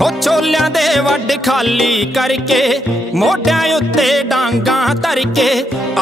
ਹੋ ਚੋਲਿਆਂ ਦੇ ਵੱਡ ਖਾਲੀ ਕਰਕੇ, ਮੋਢਿਆਂ ਉੱਤੇ ਡਾਂਗਾ ਧਰ ਕੇ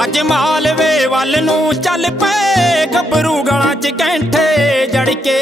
ਅੱਜ ਮਾਲਵੇ ਵੱਲ ਨੂੰ ਚੱਲ ਪਏ ਗੱਭਰੂ ਗਲਾਂ 'ਚ ਕੈਂਠੇ ਜੜ ਕੇ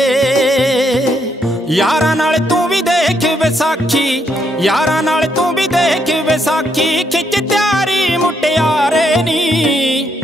ਯਾਰਾਂ ਨਾਲ ਤੂੰ ਵੀ ਦੇਖ ਵਿਸਾਖੀ, ਯਾਰਾਂ ਨਾਲ ਤੂੰ ਵੀ ਦੇਖ ਵਿਸਾਖੀ, ਖਿੱਚ ਤਿਆਰੀ ਮੁਟਿਆਰੇ ਨੀ।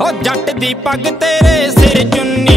ਹੋ ਜੱਟ ਦੀ ਪੱਗ ਤੇਰੇ ਸਿਰ ਚੁੰਨੀ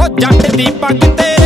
ਉਹ ਜੱਟ ਦੀ ਪੱਗ ਤੇ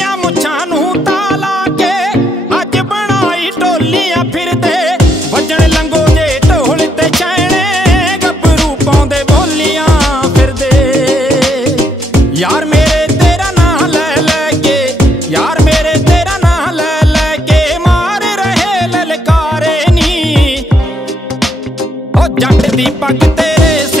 Tripa que é interesse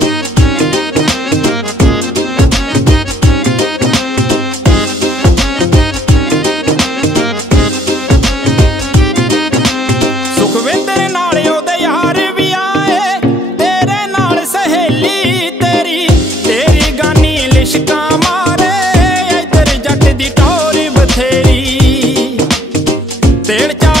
and the all